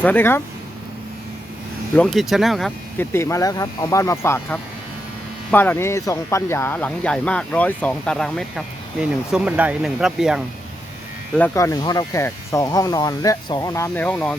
สวัสดีครับ หลวงกิจชาแนลครับ กิติมาแล้วครับ เอาบ้านมาฝากครับ บ้านหลังนี้ทรงปัญญาหลังใหญ่มากร้อยสองตารางเมตรครับ มีหนึ่งซุ้มบันไดหนึ่งระเบียง แล้วก็หนึ่งห้องรับแขกสองห้องนอน และสองห้องน้ำในห้องนอน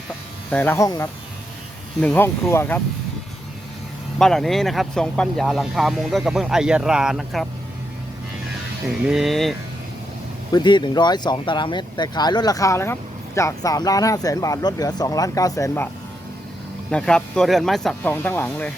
แต่ละห้องครับหนึ่งห้องครัวครับ บ้านหลังนี้นะครับ ทรงปัญญาหลังคามุงด้วยกระเบื้องไอยารานะครับนี่มีพื้นที่ถึงร้อยสองตารางเมตร แต่ขายลดราคาแล้วครับ จาก3ล้าน5แสนบาทลดเหลือ2ล้าน9แสนบาทนะครับ ตัวเรือนไม้สักทองทั้งหลังเลย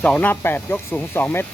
เสาหน้า 8 ยกสูง 2 เมตร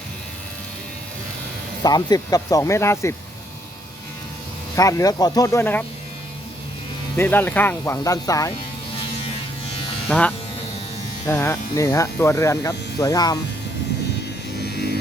30 กับ 2 เมตร 50 ขาดเหลือขอโทษด้วยนะครับ นี่ด้านข้างฝั่งด้านซ้าย นะฮะนะฮะนี่ฮะตัวเรือนครับสวยงาม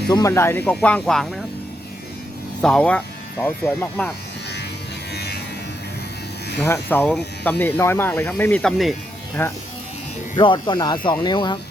ซุ้มบันไดนี่ก็กว้างขวางนะครับ เสาอะเสาสวยมากๆ นะฮะเสาตำหนิน้อยมากเลยครับ ไม่มีตำหนินะฮะรอดก็หนา2นิ้วครับ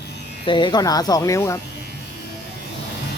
เตะก็หนา2นิ้วครับ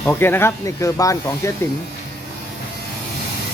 โอเคนะครับ นี่คือบ้านของเจ๊ติ๋ม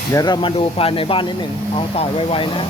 เดี๋ยวเรามาดูภายในบ้านนิดหนึ่งเอาต่ายไวๆนะ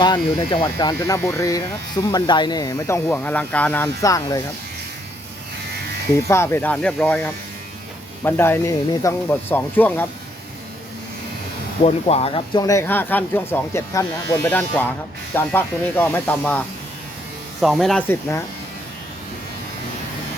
บ้านอยู่ในจังหวัดกาญจนบุรีนะครับ ซุ้มบันไดนี่ไม่ต้องห่วงอลังการงานสร้างเลยครับสีฟ้าเพดานเรียบร้อยครับ บันไดนี่นี่ต้องบดสองช่วงครับ วนขวาครับช่วงแรกห้าขั้น ช่วงสองเจ็ดขั้นนะวนไปด้านขวาครับ จานพักตรงนี้ก็ไม่ต่ำมาสองเมตรห้สิบนะฮะ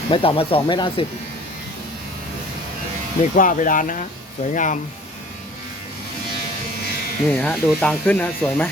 ไม่ต่ำมาสองเมตรห้สิบมีกว้าไปดานนะฮะสวยงาม นี่ฮะดูต่างขึ้นนะสวยไหม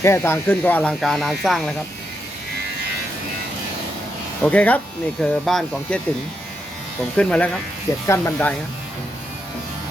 แค่ต่างขึ้นก็อลังการงานสร้างแล้วครับ โอเคครับ นี่คือบ้านของเจ๊ติ๋มผมขึ้นมาแล้วครับเจ็ดขั้นบันไดครับ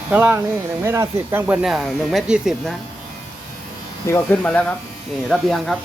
ข้างล่างนี่หนึ่งเมตรห้าสิบข้างบนเนี่ยหนึ่งเมตรยี่สิบนะ นี่ก็ขึ้นมาแล้วครับ นี่ระเบียงครับ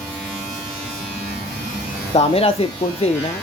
สามเมตรห้าสิบคูณสี่นะ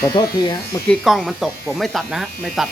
ขอโทษทีฮะเมื่อกี้กล้องมันตก ผมไม่ตัดนะฮะไม่ตัด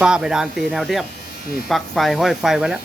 ฝ้าไปดานตีแนวเรียบ นี่ปลั๊กไฟห้อยไฟไว้แล้ว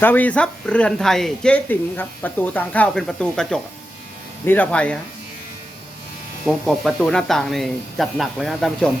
ทวีทรัพย์เรือนไทยเจ๊ติ๋มครับ ประตูทางเข้าเป็นประตูกระจกนิรภัยฮะ วงกบประตูหน้าต่างนี่จัดหนักเลยนะท่านผู้ชม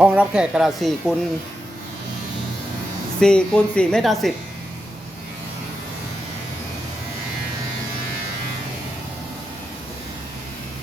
ห้องรับแขกกระดาษสี่คูณสี่คูณสี่เมตรห้าสิบ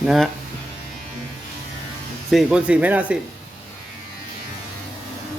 นะฮะสี่คูณสี่เมตรห้าสิบ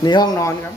มีห้องนอนครับ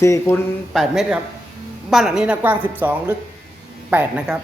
สี่คูณแปดเมตรครับ บ้านหลังนี้นะกว้างสิบสองลึกแปดนะครับ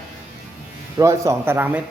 ร้อยสองตารางเมตร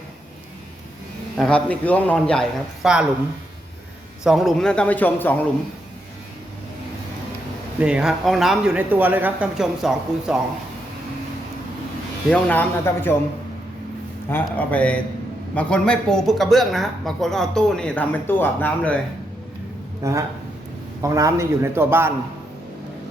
นะครับ นี่คือห้องนอนใหญ่ครับ ฝ้าหลุมสองหลุมนะท่านผู้ชมสองหลุมนี่ฮะห้องน้ำอยู่ในตัวเลยครับท่านผู้ชมสองคูณสองนี่ห้องน้ำนะท่านผู้ชมฮะเอาไปบางคนไม่ปูพุกกระเบื้องนะฮะบางคนก็เอาตู้นี่ทำเป็นตู้อาบน้ำเลยนะฮะห้องน้ำนี่อยู่ในตัวบ้าน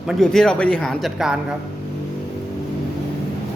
มันอยู่ที่เราบริหารจัดการครับ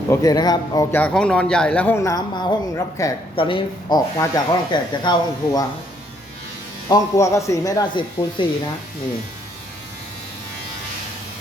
โอเคนะครับ ออกจากห้องนอนใหญ่และห้องน้ำมาห้องรับแขก ตอนนี้ออกมาจากห้องรับแขกจะเข้าห้องครัว ห้องครัวก็สี่เมตรสิบคูณสี่นะนี่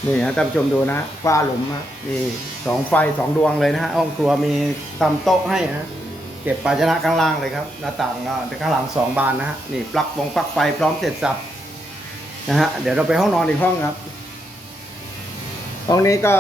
นี่ฮะท่านชมดูนะฝ้าหลุมะนี่สองไฟสองดวงเลยนะฮะห้องครัวมีทำโต๊ะให้นะเก็บภาชนะข้างล่างเลยครับหน้าต่างก็ข้างหลังสองบานนะฮะนี่ปลั๊กวงปลั๊กไฟพร้อมเสร็จสับนะฮะเดี๋ยวเราไปห้องนอนอีกห้องครับห้องนี้ก็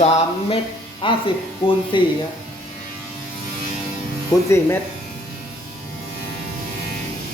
สามเมตรห้าสิบคูณสี่ครับคูณสี่เมตร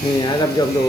นี่นะท่านผู้ชมดู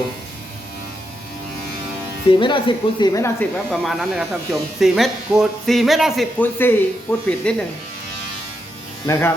สี่เมตรห้าสิบคูณสี่เมตรห้าสิบครับประมาณนั้นนะครับท่านผู้ชมสี่เมตรคูณสี่เมตรห้าสิบคูณสี่พูดผิดนิดหนึ่งนะครับ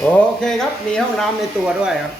โอเคครับ มีห้องน้ำในตัวด้วยครับ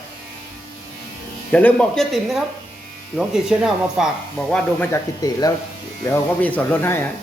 อย่าลืมบอกเจ๊ติ๋มนะครับ หลวงกิจชแนลมาฝาก บอกว่าดูมาจากกิติแล้วเดี๋ยวก็มีส่วนลดให้ฮะ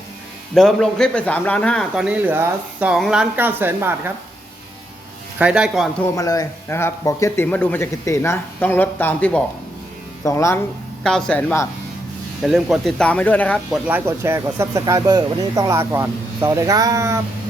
เดิมลงคลิปไป3ล้าน5ตอนนี้เหลือ2ล้าน9แสนบาทครับ ใครได้ก่อนโทรมาเลยนะครับ บอกเจติมาดูมาจากกิตินะ ต้องลดตามที่บอก2ล้าน9แสนบาทอย่าลืมกดติดตามไปด้วยนะครับ กดไลค์กดแชร์กดซับสไครเบอร์วันนี้ต้องลาก่อนสวัสดีครับ